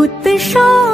উৎসবে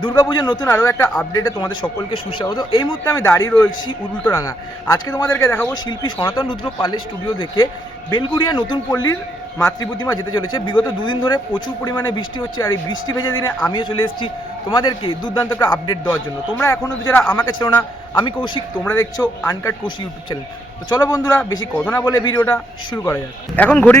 দুর্গাপুজোর নতুন আরও একটা আপডেটে তোমাদের সকলকে সুস্বাগত। এই মুহূর্তে আমি দাঁড়িয়ে রয়েছি উল্টোরাঙা। আজকে তোমাদেরকে দেখাবো শিল্পী সনাতন রুদ্র পালের স্টুডিও থেকে বেলগুড়িয়া নতুন পল্লীর মাতৃপ্রতিমা যেতে চলেছে। বিগত দুদিন ধরে প্রচুর পরিমাণে বৃষ্টি হচ্ছে আর এই বৃষ্টি ভেজে দিনে আমিও চলে এসেছি। তোমাদেরকে দুর্দান্ত একটা আপডেট দেওয়ার জন্য। তোমরা এখনও যারা আমাকে ছিল না, আমি কৌশিক, তোমরা দেখছ আনকাট কৌশিক ইউটিউব চ্যানেল তো চলো বন্ধুরা, বেশি কথা না বলে ভিডিওটা শুরু করা যাক। এখন ঘড়ি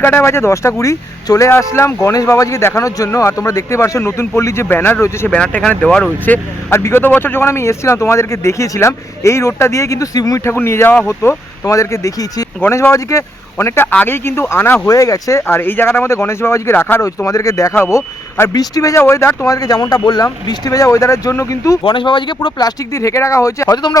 কাটায় বাজে দশটা কুড়ি, চলে আসলাম গণেশ বাবাজিকে দেখানোর জন্য। আর তোমরা দেখতে পাচ্ছ নতুন পল্লীর যে ব্যানার রয়েছে, সেই ব্যানারটা এখানে দেওয়া রয়েছে। আর বিগত বছর যখন আমি এসেছিলাম, তোমাদেরকে দেখিয়েছিলাম, এই রোডটা দিয়ে কিন্তু শিবমুড়ি ঠাকুর নিয়ে যাওয়া হতো। তোমাদেরকে দেখিয়েছি। গণেশ বাবাজিকে অনেকটা আগেই কিন্তু আনা হয়ে গেছে। আর এই জায়গাটার মধ্যে গণেশ বাবাজিকে রাখা রয়েছে, তোমাদেরকে দেখাবো। আর বৃষ্টি ভেজা ওয়েদার তোমাদেরকে যেমনটা বললাম বৃষ্টি ভেজা ওয়েদারের জন্য কিন্তু গণেশ বাবাজিকে পুরো প্লাস্টিক দিয়ে ঢেকে রাখা হয়েছে। হয়তো তোমরা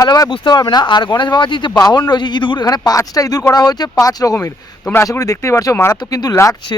ভালোভাবে বুঝতে পারবে না আর গণেশ বাবাজির যে বাহন রয়েছে ইঁদুর এখানে পাঁচটা ইঁদুর করা হয়েছে পাঁচ রকমের। তোমরা আশা করি দেখতেই পারছ মারাত্মক কিন্তু লাগছে।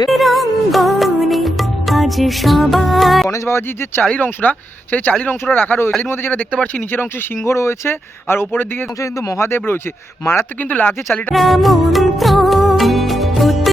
গণেশ বাবাজির যে চালির অংশটা সেই চালির অংশটা রাখা রয়েছে। চালির মধ্যে যেটা দেখতে পাচ্ছি নিচের অংশে সিংহ রয়েছে আর ওপরের দিকে অংশে কিন্তু মহাদেব রয়েছে। মারাত্মক কিন্তু লাগছে চালিটা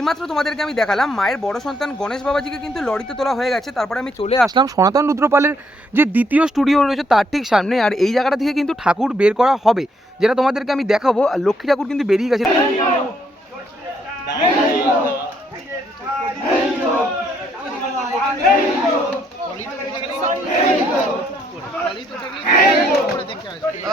এইমাত্র তোমাদেরকে আমি দেখালাম মায়ের বড় সন্তান গণেশ বাবাজিকে কিন্তু লরিতে তোলা হয়ে গেছে। তারপরে আমি চলে আসলাম সনাতন রুদ্রপালের যে দ্বিতীয় স্টুডিও রয়েছে তার ঠিক সামনে। আর এই জায়গাটা থেকে কিন্তু ঠাকুর বের করা হবে, যেটা তোমাদেরকে আমি দেখাবো। আর লক্ষ্মী ঠাকুর কিন্তু বেরিয়ে গেছে।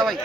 ভাই।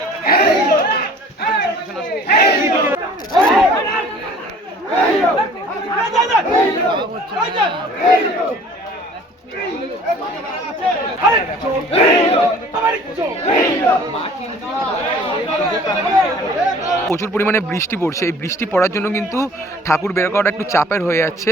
প্রচুর পরিমাণে বৃষ্টি পড়ছে। এই বৃষ্টি পড়ার জন্য কিন্তু ঠাকুর বের করাটা একটু চাপের হয়ে যাচ্ছে।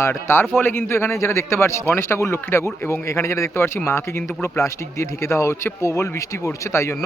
আর তার ফলে কিন্তু এখানে যেটা দেখতে পাচ্ছি, গণেশ ঠাকুর, লক্ষ্মী ঠাকুর এবং এখানে যেটা দেখতে পাচ্ছি, মাকে কিন্তু পুরো প্লাস্টিক দিয়ে ঢেকে দেওয়া হচ্ছে। প্রবল বৃষ্টি পড়ছে তাই জন্য।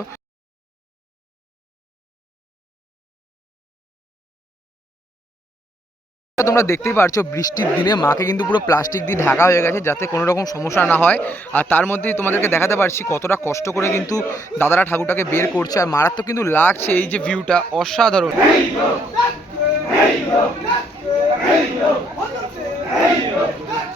তোমরা দেখতেই পারছ বৃষ্টির দিনে মাকে কিন্তু পুরো প্লাস্টিক দিয়ে ঢাকা হয়ে গেছে যাতে কোনো রকম সমস্যা না হয় আর তার মধ্যেই তোমাদেরকে দেখাতে পারছি কতটা কষ্ট করে কিন্তু দাদারা ঠাকুরটাকে বের করছে আর মারাত্মক কিন্তু লাগছে এই যে ভিউটা অসাধারণ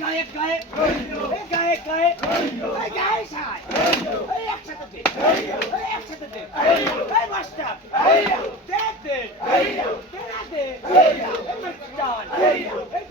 গায়ে গায়ে।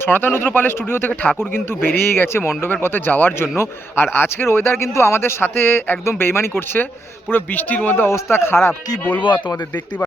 সনাতন রুদ্রপালের স্টুডিও থেকে ঠাকুর কিন্তু বেরিয়ে গেছে মণ্ডপের পথে যাওয়ার জন্য। আর আজকের ওয়েদার কিন্তু আমাদের সাথে একদম বেইমানি করছে। পুরো বৃষ্টির মধ্যে অবস্থা খারাপ। কি বলব আর তোমাদের দেখতে পা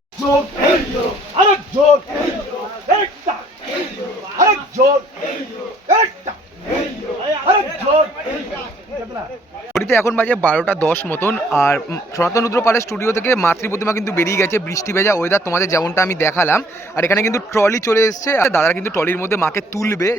ঘড়িতে এখন বাজে বারোটা দশ মতন, আর সনাতন রুদ্রপালের স্টুডিও থেকে মাতৃ প্রতিমা কিন্তু বেরিয়ে গেছে, বৃষ্টি ভেজা ওয়েদার তোমাদের যেমনটা আমি দেখালাম। আর এখানে কিন্তু ট্রলি চলে এসছে, আর দাদারা কিন্তু ট্রলির মধ্যে মাকে তুলবে।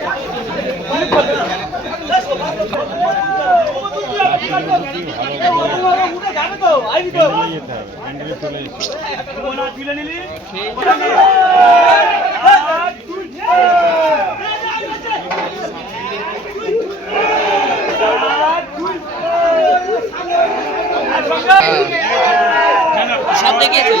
সামনে গিয়েছিল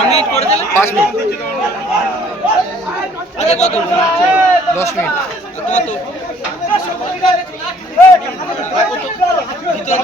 মিনিট করে দিলে পাঁচ মিনিট। আচ্ছা কত? দশ মিনিট। তোমার তো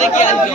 দেখি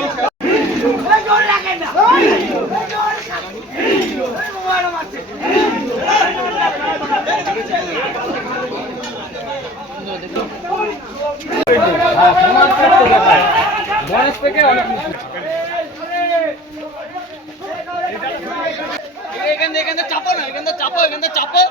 থেকে চাপো না এখান থেকে চাপো এখান থেকে চাপো।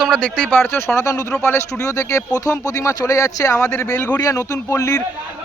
তোমরা দেখতেই পারছ, সনাতন রুদ্রপালের স্টুডিও থেকে প্রথম প্রতিমা চলে যাচ্ছে আমাদের বেলঘড়িয়া নতুন পল্লীর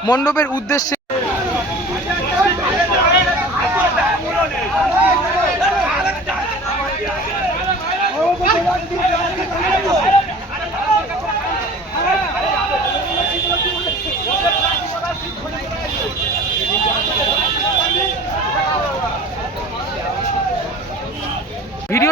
মণ্ডপের উদ্দেশ্যে।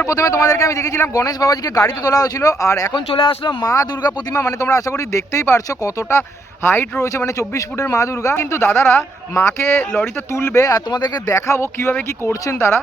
প্রথমে তোমাদেরকে আমি দেখেছিলাম, গণেশ বাবাজিকে গাড়িতে তোলা হয়েছিল, আর এখন চলে আসলো মা দুর্গা প্রতিমা মানে তোমরা আশা করি দেখতেই পারছ কতটা হাইট রয়েছে মানে চব্বিশ ফুটের মা দুর্গা। কিন্তু দাদারা মাকে লরিতে তুলবে, আর তোমাদেরকে দেখাবো কীভাবে কি করছেন তারা।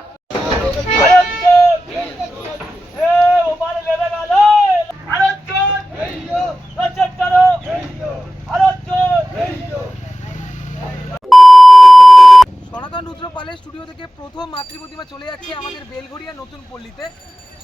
পালের স্টুডিও থেকে প্রথম মাতৃ প্রতিমা চলে যাচ্ছে আমাদের বেলঘড়িয়া নতুন পল্লীতে।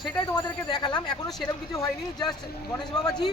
সেটাই তোমাদেরকে দেখালাম। এখনও সেরকম কিছু হয়নি জাস্ট গণেশ বাবাজি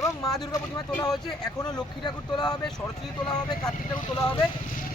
এবং মা দুর্গা প্রতিমা তোলা হয়েছে। এখনও লক্ষ্মী ঠাকুর তোলা হবে, সরস্বতী তোলা হবে, কার্তিক ঠাকুর তোলা হবে।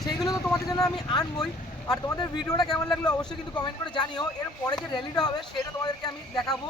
সেইগুলো তো তোমাদের জন্য আমি আনবই। আর তোমাদের ভিডিওটা কেমন লাগল অবশ্যই কিন্তু কমেন্ট করে জানিও। এর পরে যে র্যালিটা হবে, সেটা তোমাদেরকে আমি দেখাবো।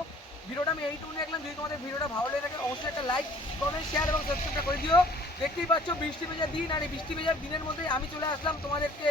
ভিডিওটা আমি এইটুকু দেখলাম। যদি তোমাদের ভিডিওটা ভালো লেগে থাকে, অবশ্যই একটা লাইক কমেন্ট শেয়ার এবং সাবস্ক্রাইবটা করে দিও। দেখতেই পাচ্ছ, বৃষ্টি ভেজার দিন। আর এই বৃষ্টি ভেজার দিনের মধ্যে আমি চলে আসলাম তোমাদেরকে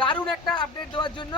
দারুণ একটা আপডেট দেওয়ার জন্য।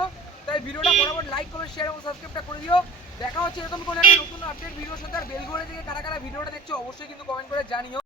তাই ভিডিওটা বরাবর লাইক কমেন্ট শেয়ার এবং সাবস্ক্রাইবটা করে দিও। দেখা হচ্ছে এরকম কোনো একটা নতুন আপডেট ভিডিওর সাথে। আর বেলঘরে থেকে কারা কারা ভিডিওটা দেখছ, অবশ্যই কিন্তু কমেন্ট করে জানিও।